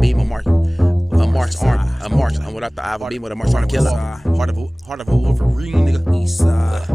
beam, a march, a march arm, a march. I'm without the Ivan beam with a march arm killer. Heart of a heart of a Wolverine, nigga. East side,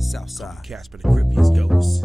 south side, Casper the Crippiest Ghost,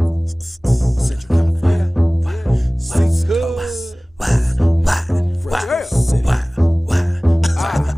Central California, Six Cuz, Fresno City,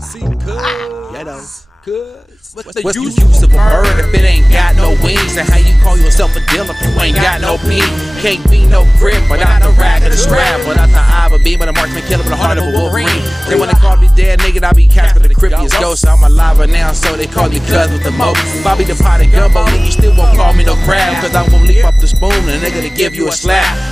See Cuz, Yeah, though. Cuz. What's the, use, use of a bird if it ain't got no wings? And how you call yourself a dealer if you ain't got no pee? Can't be no grip without the rag of the strap, without the of a beam, but a marksman killer with the heart of a wolverine. They wanna call me dead, nigga, I be Casper the creepiest ghost. I'm alive right now, so they call me Cuz with the mo. Bobby the potted gumbo, nigga, you still won't call me no crab, cause I won't leap up the spoon and a nigga to give you a slap.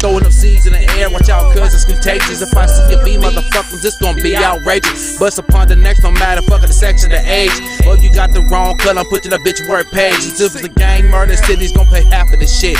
Throwing up seeds in the air, watch out, cuz it's contagious. If I see you be motherfuckers, it's gonna be outrageous. Bust upon the next, no matter fucking the sex or the age. Or you got the wrong color, put you the bitch word page. If it's a gang murder, city's gonna pay half of the shit.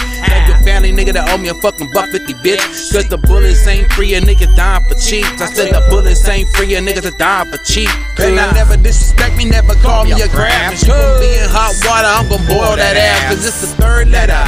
Family, nigga, that owe me a fucking buck fifty, bitch. Cause the bullets ain't free, a nigga dying for cheap. I said the bullets ain't free, a niggas are dying for cheap. And I never disrespect me, never call me a grab. If you gon' be in hot water, I'm gon' boil that ass. Cause it's the third letter.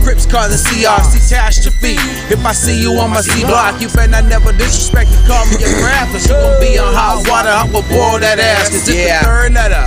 Crips causing CRC catastrophe. If I see you on my C block, you better not never disrespect me. Call me a grab, cause you gon' be in hot water. I'm gon' boil that ass. Cause it's Yeah. the third letter.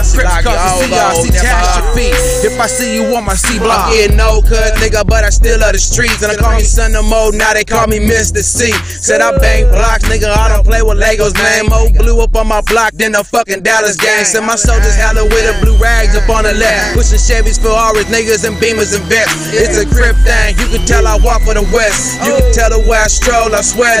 My Crips block, causing yo, CRC never- catastrophe. If I see you on my C block, Yeah, no cut, nigga, but I still love the streets. And I call me son of Mo, now they call me Mr. C. Said I bang blocks, nigga, I don't play with Legos, man. Mo blew up on my block, then the fucking Dallas gang. Said my soldiers hella with the blue rags up on the left. Pushing Chevys, Ferraris, niggas, and Beamers and Vets. It's a crip thing, you can tell I walk for the West. You can tell the way I stroll, I swear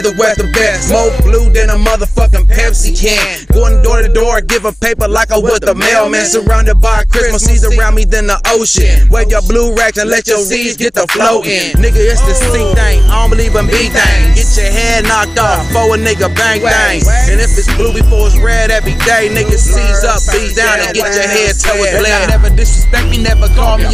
the West the best. Mo blue than a motherfucking Pepsi can. Going door to door, giving paper like I was the mailman. Surrounded by Christmas seas around me, than the ocean. Wave your blue racks and let your seeds get the flow in. Nigga, it's the C thing. I don't believe in B thing. Get your head knocked off for a nigga bang thing. And if it's blue before it's red every day, nigga seize up, B's down, and get your head toe it And never disrespect me, never call me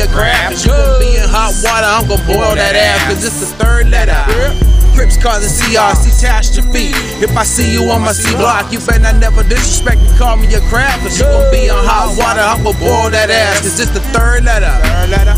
a grab. Cause you gon' be in hot water, I'm gon' boil that ass. Cause it's the third letter. Crips causing CRC catastrophe. If I see you on my C block, you better not never disrespect me, call me a crab. Cause you gon' be on hot water, I'm gon' boil that ass. Cause it's the third letter.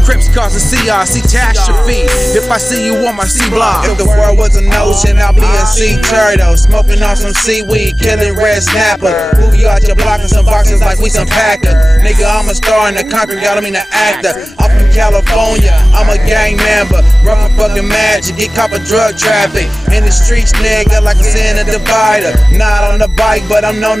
Crips causing CRC catastrophe. If I see you on my C block. If the world was an ocean, I'll be a sea turtle. Smoking on some seaweed, killing red snapper. Move you out your block in some boxes like we some packer. Nigga, I'm a star in the concrete, I gotta mean an actor. I'm from California, I'm a gang member. Run fucking magic, get caught for drug traffic. In the streets, nigga, like sin a divider. Not on the bike, but I'm known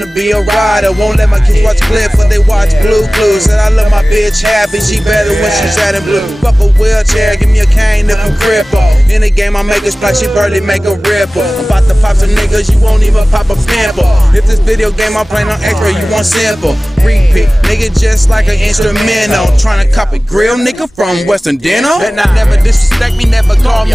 to be a rider. Won't let my kids watch Cliff, but they watch Blue Clues. Said I love my bitch happy, she better when she's out in blue. Fuck a wheelchair, give me a cane if I'm cripple. In the game, I make a splash, she barely make a ripple. I'm about to pop some niggas, you won't even pop a pimple. If this video game I'm playing on X-ray, you want simple. Repeat, nigga, just like an instrumental. Trying to copy grill, nigga, from Western Dental. And I never disrespect me, never call me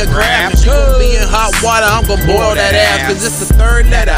a grab. You gon' be in hot water, I'm gon' boil that ass. Cause it's the third letter.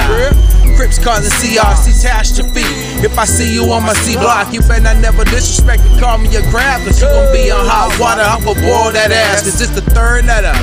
Crips causing CRC catastrophe. If I see you on my C block, you better not never disrespect me, call me a grab. Cause you gon' be in hot water, I'm gon' boil that ass. Cause it's the third letter.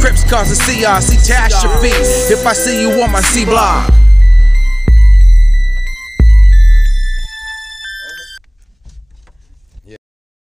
Crips causing CRC catastrophe. If I see you on my C block.